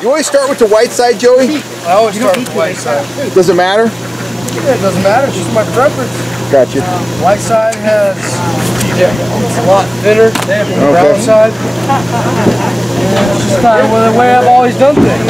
You always start with the white side, Joey? I always start with the white side. Does it matter? Yeah, it doesn't matter. It's just my preference. Gotcha. Um, white side has it's a lot thinner than the brown side. And it's just kind of the way I've always done things.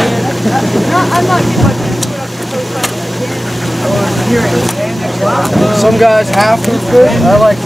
Some guys have to fish. I like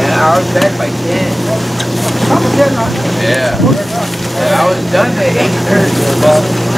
And I was back by 10. Yeah. And I was done at 8.30.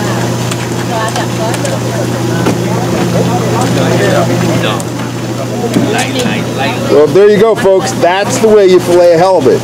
Light, light, light. Well, there you go, folks. That's the way you fillet a halibut.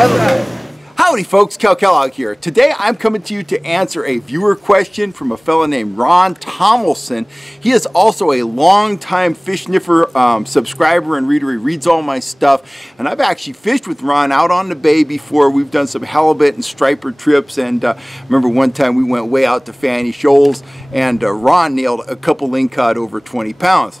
Howdy folks, Cal Kellogg here. Today I'm coming to you to answer a viewer question from a fellow named Ron Tomlinson. He is also a longtime Fish Sniffer um, subscriber and reader. He reads all my stuff. And I've actually fished with Ron out on the bay before. We've done some halibut and striper trips. And uh, remember one time we went way out to Fanny Shoals and uh, Ron nailed a couple lingcod over 20 pounds.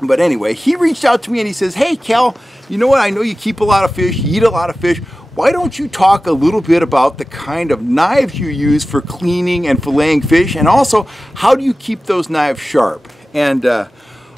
But anyway, he reached out to me and he says, Hey, Cal, you know what? I know you keep a lot of fish, you eat a lot of fish. Why don't you talk a little bit about the kind of knives you use for cleaning and filleting fish? And also, how do you keep those knives sharp? And uh,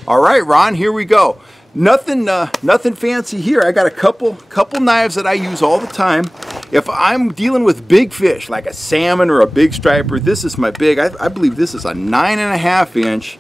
all right, Ron, here we go. Nothing, uh, nothing fancy here. I got a couple, couple knives that I use all the time. If I'm dealing with big fish, like a salmon or a big striper, this is my big. I, I believe this is a nine and a half inch.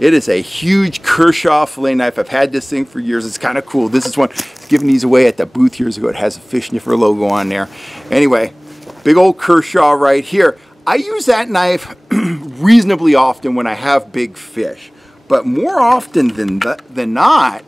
It is a huge Kershaw fillet knife. I've had this thing for years. It's kind of cool. This is one, giving these away at the booth years ago. It has a Fish Sniffer logo on there. Anyway, big old Kershaw right here. I use that knife reasonably often when I have big fish. But more often than, th than not,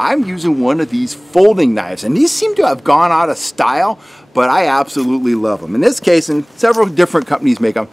I'm using one of these folding knives. And these seem to have gone out of style, but I absolutely love them. In this case, and several different companies make them,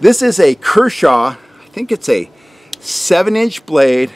this is a Kershaw, I think it's a seven inch blade.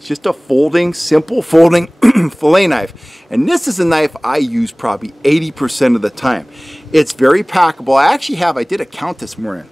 Just a folding, simple folding fillet knife. And this is a knife I use probably 80% of the time. It's very packable. I actually have, I did a count this morning.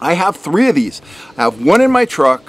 I have three of these. I have one in my truck,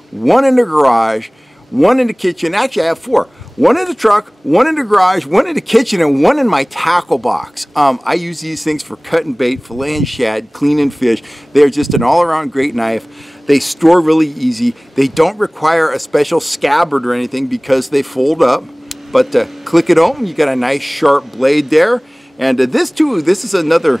one in the garage, one in the kitchen. Actually, I have four. One in the truck, one in the garage, one in the kitchen, and one in my tackle box. Um, I use these things for cutting bait, filleting shad, cleaning fish. They're just an all-around great knife. They store really easy. They don't require a special scabbard or anything because they fold up. But uh, click it open, you got a nice sharp blade there. And uh, this too, this is another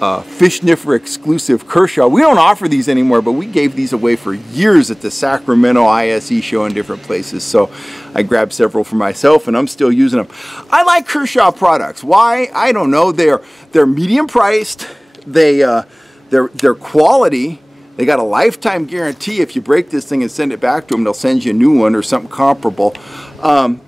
uh, Fish Sniffer exclusive Kershaw. We don't offer these anymore, but we gave these away for years at the Sacramento ISE show in different places. So I grabbed several for myself and I'm still using them. I like Kershaw products. Why? I don't know. They're they're medium priced. They uh, they're they're quality. They got a lifetime guarantee. If you break this thing and send it back to them, they'll send you a new one or something comparable. Um,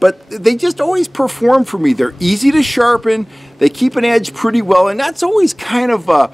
but they just always perform for me. They're easy to sharpen. They keep an edge pretty well, and that's always kind of a,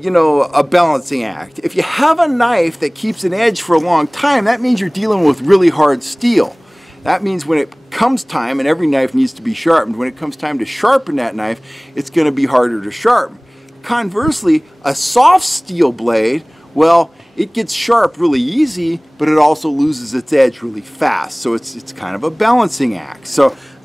you know, a balancing act. If you have a knife that keeps an edge for a long time, that means you're dealing with really hard steel. That means when it comes time, and every knife needs to be sharpened, when it comes time to sharpen that knife, it's going to be harder to sharpen. Conversely, a soft steel blade, well, it gets sharp really easy, but it also loses its edge really fast. So it's, it's kind of a balancing act. So I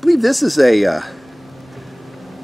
believe this is a, uh,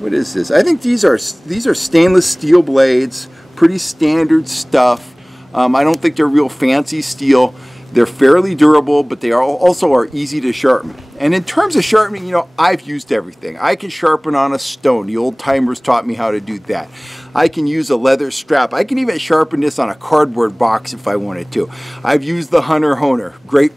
what is this? I think these are, these are stainless steel blades, pretty standard stuff. Um, I don't think they're real fancy steel. They're fairly durable, but they are also are easy to sharpen. And in terms of sharpening, you know, I've used everything. I can sharpen on a stone. The old timers taught me how to do that. I can use a leather strap. I can even sharpen this on a cardboard box if I wanted to. I've used the Hunter Honer. Great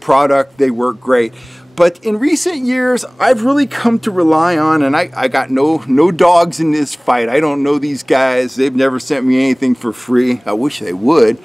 product. They work great. But in recent years, I've really come to rely on, and I, I got no no dogs in this fight. I don't know these guys. They've never sent me anything for free. I wish they would.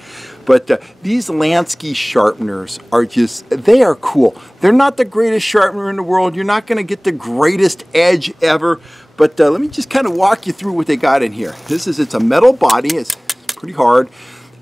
But uh, these Lansky sharpeners are just, they are cool. They're not the greatest sharpener in the world. You're not going to get the greatest edge ever. But uh, let me just kind of walk you through what they got in here. This is, it's a metal body. It's pretty hard.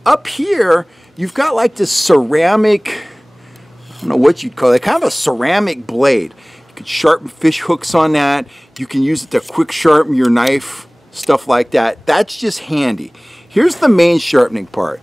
Up here, you've got like this ceramic, I don't know what you'd call it, kind of a ceramic blade. You can sharpen fish hooks on that. You can use it to quick sharpen your knife, stuff like that. That's just handy. Here's the main sharpening part.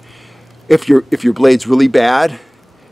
If your if your blade's really bad,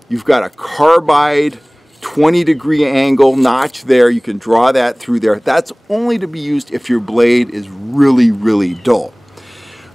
you've got a carbide 20 degree angle notch there. You can draw that through there. That's only to be used if your blade is really, really dull.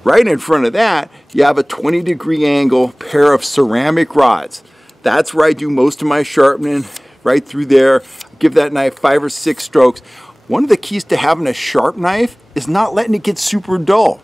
Right in front of that, you have a 20 degree angle pair of ceramic rods. That's where I do most of my sharpening, right through there. Give that knife five or six strokes. One of the keys to having a sharp knife is not letting it get super dull.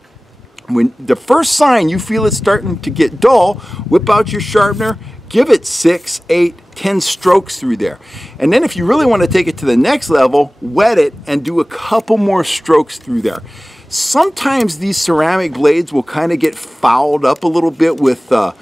When the first sign you feel it's starting to get dull, whip out your sharpener, give it six, eight, ten strokes through there. And then if you really want to take it to the next level, wet it and do a couple more strokes through there. Sometimes these ceramic blades will kind of get fouled up a little bit with, uh,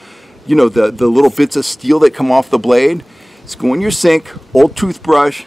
you know, the, the little bits of steel that come off the blade. Just go in your sink, old toothbrush,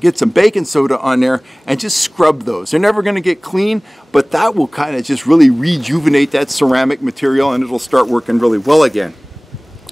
get some baking soda on there and just scrub those. They're never going to get clean, but that will kind of just really rejuvenate that ceramic material and it'll start working really well again.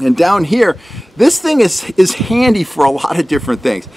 And down here, this thing is, is handy for a lot of different things.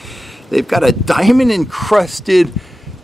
They've got a diamond encrusted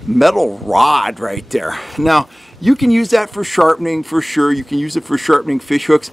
metal rod right there. Now, you can use that for sharpening for sure. You can use it for sharpening fish hooks.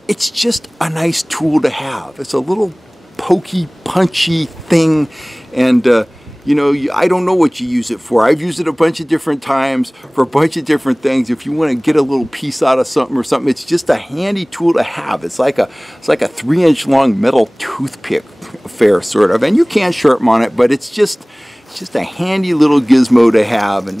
It's just a nice tool to have. It's a little pokey, punchy thing. And, uh, you know, I don't know what you use it for. I've used it a bunch of different times for a bunch of different things. If you want to get a little piece out of something or something, it's just a handy tool to have. It's like a, it's like a three inch long metal toothpick affair, sort of. And you can sharpen on it, but it's just, it's just a handy little gizmo to have, and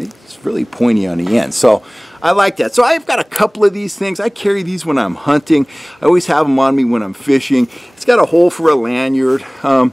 it's really pointy on the end. So I like that. So I've got a couple of these things. I carry these when I'm hunting. I always have them on me when I'm fishing. It's got a hole for a lanyard. Um,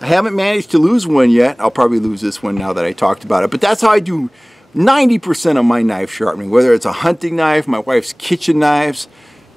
I haven't managed to lose one yet. I'll probably lose this one now that I talked about it. But that's how I do 90% of my knife sharpening. Whether it's a hunting knife, my wife's kitchen knives,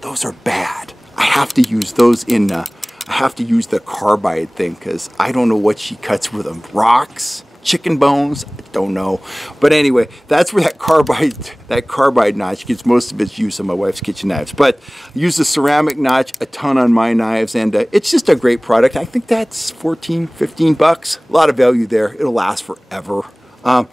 those are bad. I have to use those in, uh, I have to use the carbide thing because I don't know what she cuts with them. Rocks, chicken bones, don't know. But anyway, that's where that carbide, that carbide notch gets most of its use on my wife's kitchen knives. But I use the ceramic notch a ton on my knives and uh, it's just a great product. I think that's 14, 15 bucks. A lot of value there. It'll last forever. Um,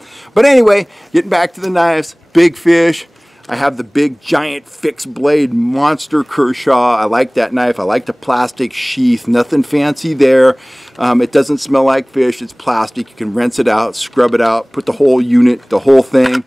but anyway, getting back to the knives, big fish, I have the big giant fixed blade monster Kershaw. I like that knife. I like the plastic sheath. Nothing fancy there. Um, it doesn't smell like fish. It's plastic. You can rinse it out, scrub it out, put the whole unit, the whole thing,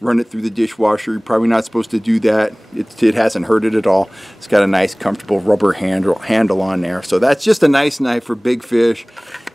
run it through the dishwasher. You're probably not supposed to do that. It, it hasn't hurt it at all. It's got a nice comfortable rubber handle, handle on there. So that's just a nice knife for big fish.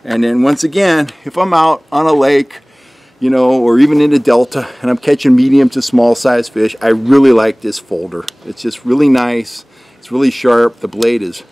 And then once again, if I'm out on a lake you know, or even in the delta, and I'm catching medium to small size fish, I really like this folder. It's just really nice. It's really sharp. The blade is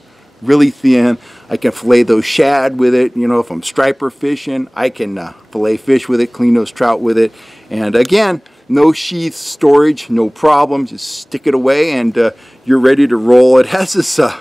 really thin. I can fillet those shad with it. You know, if I'm striper fishing, I can uh, fillet fish with it, clean those trout with it. And again, no sheath storage, no problem. Just stick it away and uh, you're ready to roll. It has this uh,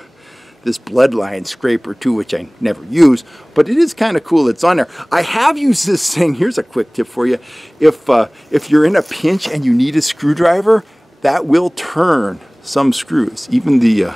this bloodline scraper too, which I never use, but it is kind of cool it's on there. I have used this thing, here's a quick tip for you. If, uh, if you're in a pinch and you need a screwdriver, that will turn some screws, even the, uh,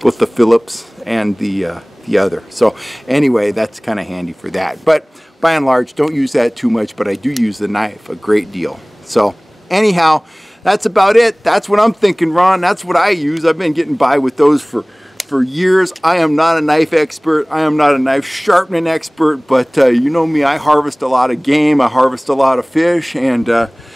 both the Phillips and the, uh, the other. So anyway, that's kind of handy for that. But by and large, don't use that too much, but I do use the knife a great deal. So anyhow, that's about it. That's what I'm thinking, Ron. That's what I use. I've been getting by with those for for years. I am not a knife expert. I am not a knife sharpening expert, but uh, you know me, I harvest a lot of game. I harvest a lot of fish, and uh,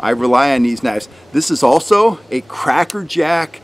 I rely on these knives. This is also a Cracker Jack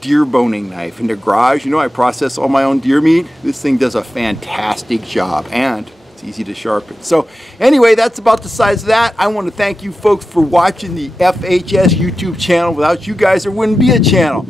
deer boning knife. In the garage, you know, I process all my own deer meat. This thing does a fantastic job, and it's easy to sharpen. So anyway, that's about the size of that. I want to thank you folks for watching the FHS YouTube channel. Without you guys, there wouldn't be a channel.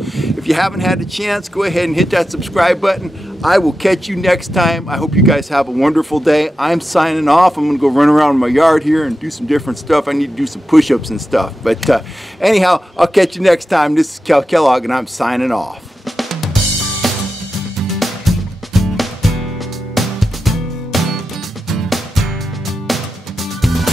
If you haven't had a chance, go ahead and hit that subscribe button. I will catch you next time. I hope you guys have a wonderful day. I'm signing off. I'm going to go run around my yard here and do some different stuff. I need to do some push-ups and stuff. But uh, anyhow, I'll catch you next time. This is Cal Kellogg, and I'm signing off.